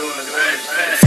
doing a great thing.